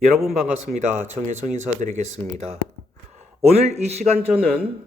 여러분 반갑습니다. 정혜성 인사드리겠습니다. 오늘 이 시간 저는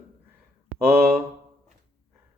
어,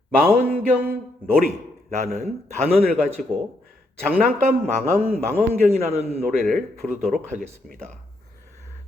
망원경 놀이라는 단원을 가지고 장난감 망원, 망원경이라는 노래를 부르도록 하겠습니다.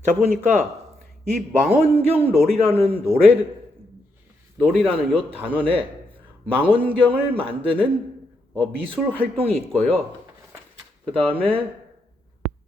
자 보니까 이 망원경 놀이라는 노래 놀이라는 요 단원에 망원경을 만드는 어, 미술 활동이 있고요. 그 다음에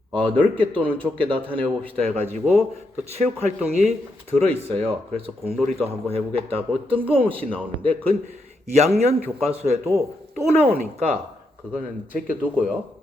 어, 넓게 또는 좁게 나타내 봅시다 해가지고 또 체육 활동이 들어 있어요. 그래서 공놀이도 한번 해보겠다고 뜬금없이 나오는데 그건 2학년 교과서에도 또 나오니까 그거는 제껴두고요.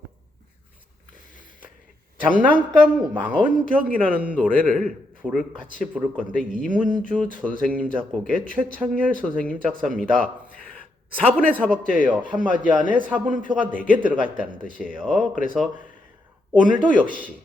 장난감 망원경이라는 노래를 부를 같이 부를 건데 이문주 선생님 작곡의 최창열 선생님 작사입니다. 4분의 4박자예요. 한마디 안에 4분음표가 4개 들어가 있다는 뜻이에요. 그래서 오늘도 역시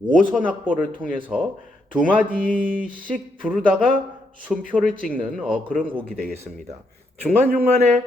5선 악보를 통해서 두 마디씩 부르다가 숨표를 찍는 어, 그런 곡이 되겠습니다. 중간중간에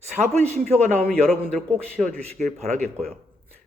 4분 심표가 나오면 여러분들 꼭 씌워주시길 바라겠고요.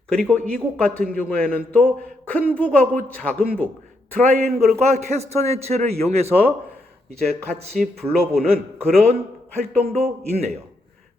그리고 이 곡 같은 경우에는 또 큰 북하고 작은 북, 트라이앵글과 캐스터네츠를 이용해서 이제 같이 불러보는 그런 활동도 있네요.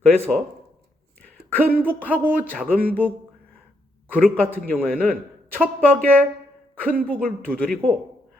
그래서 큰 북하고 작은 북 그릇 같은 경우에는 첫 박에 큰 북을 두드리고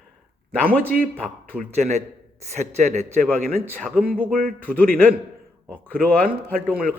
나머지 박 둘째, 넷, 셋째, 넷째 박에는 작은 북을 두드리는 어, 그러한 활동을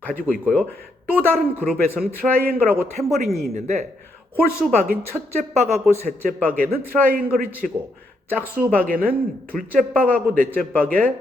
가, 지고 있고요. 또 다른 그룹에서는 트라이앵글하고 탬버린이 있는데 홀수 박인 첫째 박하고 셋째 박에는 트라이앵글을 치고 짝수 박에는 둘째 박하고 넷째 박에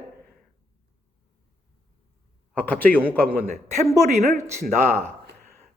아 갑자기 용어 까먹었네. 탬버린을 친다.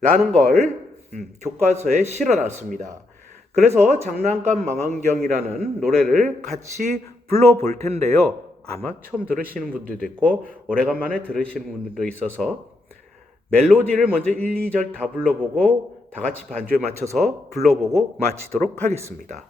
라는 걸 음, 교과서에 실어놨습니다. 그래서 장난감 망원경이라는 노래를 같이 불러볼 텐데요. 아마 처음 들으시는 분들도 있고 오래간만에 들으시는 분들도 있어서 멜로디를 먼저 1, 2절 다 불러보고 다 같이 반주에 맞춰서 불러보고 마치도록 하겠습니다.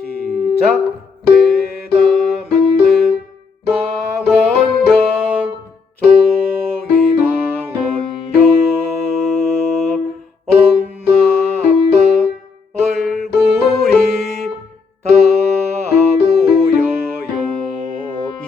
시작.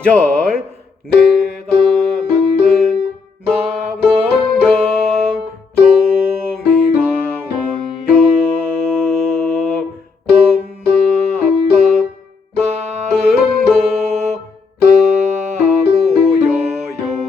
2절 내가 만든 망원경 종이 망원경. 엄마 아빠 마음도 다 보여요.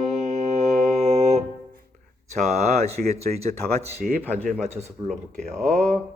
자 아시겠죠? 이제 다 같이 반주에 맞춰서 불러볼게요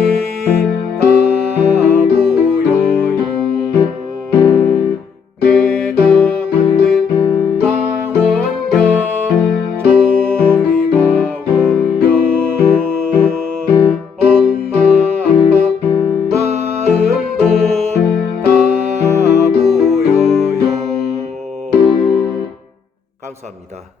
감사합니다.